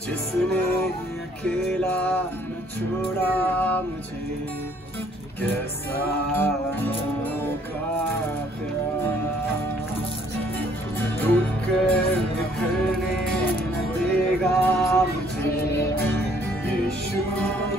जिसने अकेला न छोड़ा मुझे, कैसा अनोखा प्यार? कर न देगा मुझे, यीशु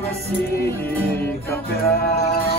मसीह का प्यार।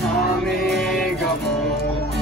雨がもう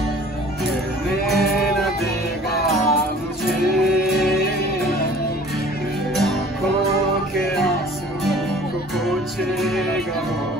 夢な手が無事裏こけらす心地がもう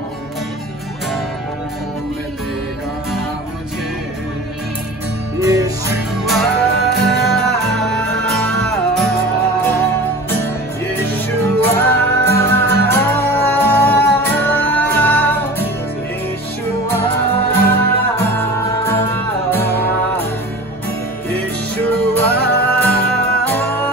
ये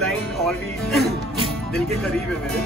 लाइन और भी दिल के करीब है मेरे।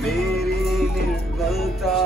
मेरी निर्बलता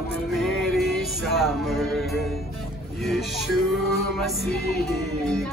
में मेरी सामर यीशु मसीह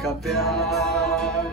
का प्यार।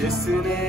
जिसने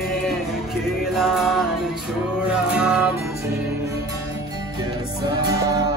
न छोड़ा मुझे कैसा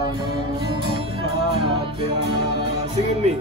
अनोखा प्यार Sing with me.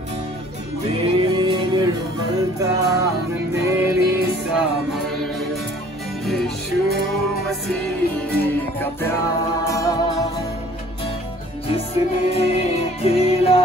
मेरी निर्बलता में मेरी सामर यीशु मसीह का प्यार जिसने अकेला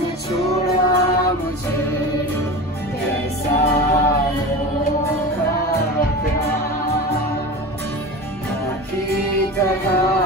न छोड़ा मुझे कैसा अनोखा प्यार माँ की तरह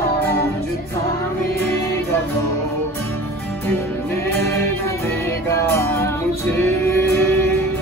te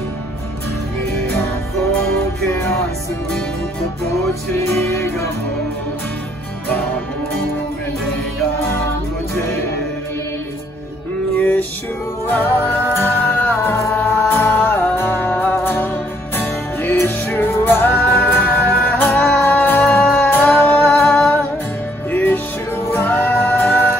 Mi afo che asu popo che gamo Bago Yeshua